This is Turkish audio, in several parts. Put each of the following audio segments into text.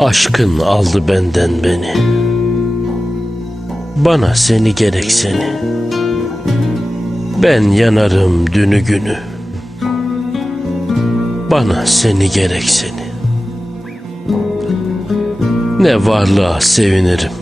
Aşkın aldı benden beni. Bana seni gerek seni. Ben yanarım dünü günü. Bana seni gerek seni. Ne varlığa sevinirim.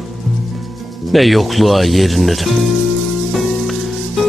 Ne yokluğa yerinirim.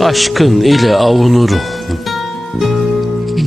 Aşkın ile avunurum.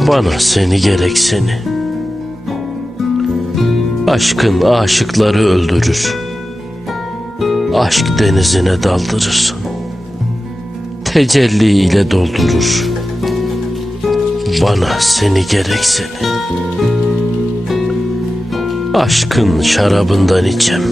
Bana seni gerek seni. Aşkın aşıkları öldürür. Aşk denizine daldırır. Tecelli ile doldurur. Bana seni gerek seni. Aşkın şarabından içem.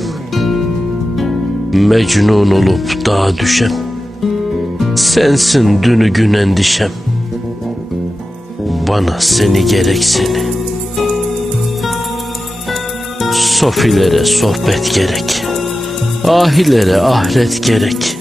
Mecnun olup dağa düşem. Sensin dünü gün endişem. Bana seni gerek seni. Sofilere sohbet gerek. Ahilere ahiret gerek.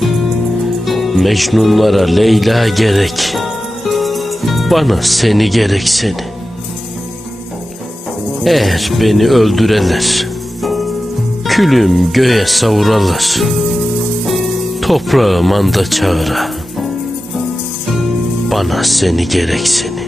Mecnunlara Leyla gerek. Bana seni gerek seni. Eğer beni öldüreler, külüm göğe savuralır. Toprağım anda çağıra. Bana seni gerek seni.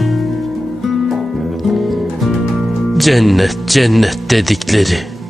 Cennet cennet dedikleri.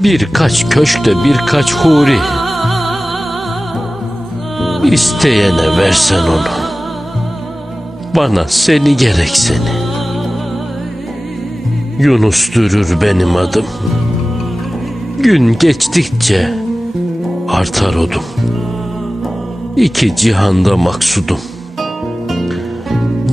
Birkaç köşkte birkaç huri. İsteyene versen onu. Bana seni gerek seni. Yunus dürür benim adım. Gün geçtikçe artar odum. İki cihanda maksudum.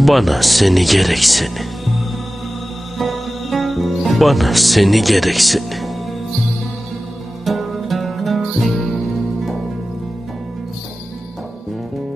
Bana seni gerek seni. Bana seni gerek seni. Mm-hmm.